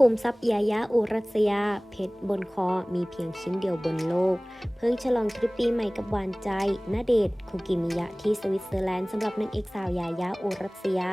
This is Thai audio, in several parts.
คุมทรัพย์ยายาอุรัสยา เพชรบนคอมีเพียงชิ้นเดียวบนโลก เพิ่งฉลองทริปปีใหม่กับหวานใจณเดชคุกิมิยะที่สวิตเซอร์แลนด์สำหรับนางเอกสาวยายาอุรัสยา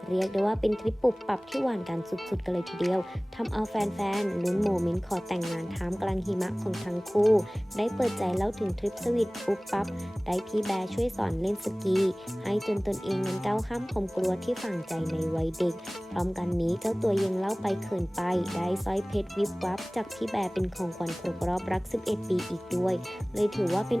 เรียกได้ว่าเป็นทริปปุบปับที่หวานกันสุดๆกันเลยทีเดียวทำเอาแฟนๆลุ้นโมเมนต์ขอแต่งงานท่ามกลางหิมะของทั้งคู่ ได้เปิดใจเล่าถึงทริปสวีทปุ๊บปั๊บได้พี่แบร์ช่วยสอนเล่นสกี ให้จนตนเองนั้นก้าวข้ามความกลัวที่ฝังใจในวัยเด็ก พร้อมกันนี้เจ้าตัวยังเล่าไปเขินไปได้สร้อยเพชรวิบวับจากพี่แบร์เป็นของขวัญครบรอบรัก 11 ปีอีกด้วย เลยถือว่าเป็น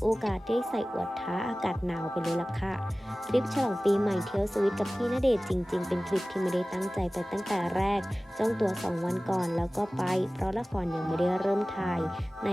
โอกาสได้ใส่อวดท้าอากาศหนาวไปเลยล่ะค่ะทริปฉลองปีใหม่เที่ยวสวิตกับพี่ณเดชน์จริง ๆ เป็นทริปที่ไม่ได้ตั้งใจไปตั้งแต่แรก จ้องตัว 2 วันก่อนแล้วก็ไป เพราะละครยังไม่ได้เริ่มถ่าย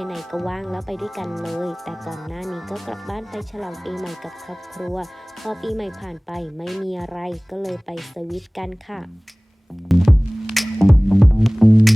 ไหนๆก็ว่างแล้วไปด้วยกันเลย แต่ก่อนหน้านี้ก็กลับบ้านไปฉลองปีใหม่กับครอบครัว พอปีใหม่ผ่านไปไม่มีอะไรก็เลยไปสวิตกันค่ะ ค